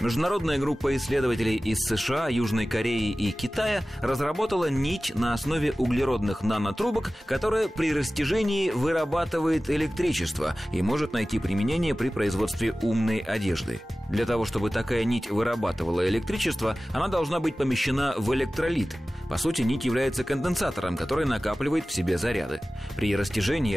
Международная группа исследователей из США, Южной Кореи и Китая разработала нить на основе углеродных нанотрубок, которая при растяжении вырабатывает электричество и может найти применение при производстве умной одежды. Для того, чтобы такая нить вырабатывала электричество, она должна быть помещена в электролит. По сути, нить является конденсатором, который накапливает в себе заряды. При растяжении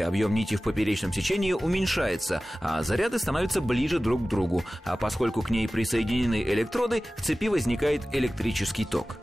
объем нити в поперечном сечении уменьшается, а заряды становятся ближе друг к другу, а поскольку к ней присоединены электроды, в цепи возникает электрический ток.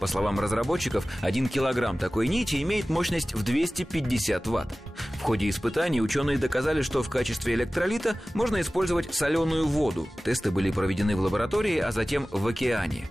По словам разработчиков, 1 килограмм такой нити имеет мощность в 250 ватт. В ходе испытаний ученые доказали, что в качестве электролита можно использовать соленую воду. Тесты были проведены в лаборатории, а затем в океане.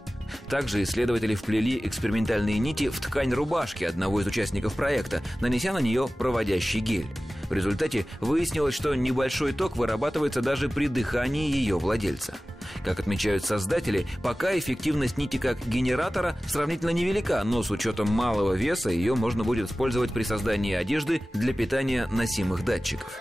Также исследователи вплели экспериментальные нити в ткань рубашки одного из участников проекта, нанеся на нее проводящий гель. В результате выяснилось, что небольшой ток вырабатывается даже при дыхании ее владельца. Как отмечают создатели, пока эффективность нити как генератора сравнительно невелика, но с учетом малого веса ее можно будет использовать при создании одежды для питания носимых датчиков.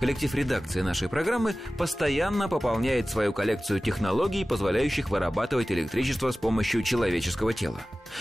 Коллектив редакции нашей программы постоянно пополняет свою коллекцию технологий, позволяющих вырабатывать электричество с помощью человеческого тела.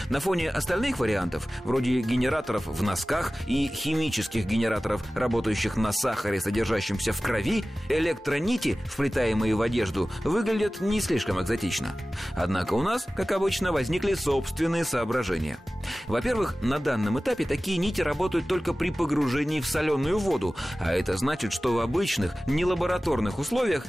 На фоне остальных вариантов, вроде генераторов в носках и химических генераторов, работающих на сахаре, содержащемся в крови, электронити, вплетаемые в одежду, выглядят не слишком экзотично. Однако у нас, как обычно, возникли собственные соображения – во-первых, на данном этапе такие нити работают только при погружении в соленую воду, а это значит, что в обычных, не лабораторных условиях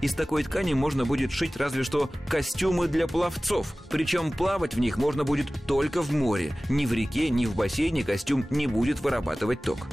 из такой ткани можно будет шить разве что костюмы для пловцов. Причем плавать в них можно будет только в море. Ни в реке, ни в бассейне костюм не будет вырабатывать ток.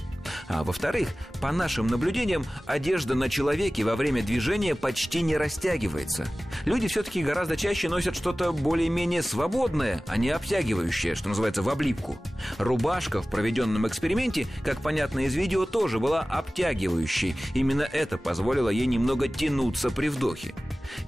А во-вторых, по нашим наблюдениям, одежда на человеке во время движения почти не растягивается. Люди все-таки гораздо чаще носят что-то более-менее свободное, а не обтягивающее, что называется, в облипку. Рубашка в проведенном эксперименте, как понятно из видео, тоже была обтягивающей. Именно это позволило ей немного тянуться при вдохе.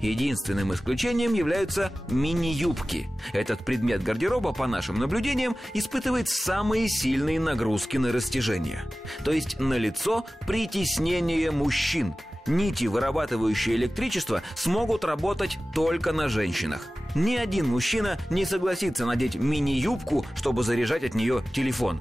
Единственным исключением являются мини-юбки. Этот предмет гардероба, по нашим наблюдениям, испытывает самые сильные нагрузки на растяжение. То есть на лицо притеснение мужчин. Нити, вырабатывающие электричество, смогут работать только на женщинах. Ни один мужчина не согласится надеть мини-юбку, чтобы заряжать от нее телефон.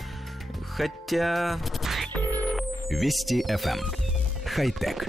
Хотя... Вести FM. Эм. Хай-тек.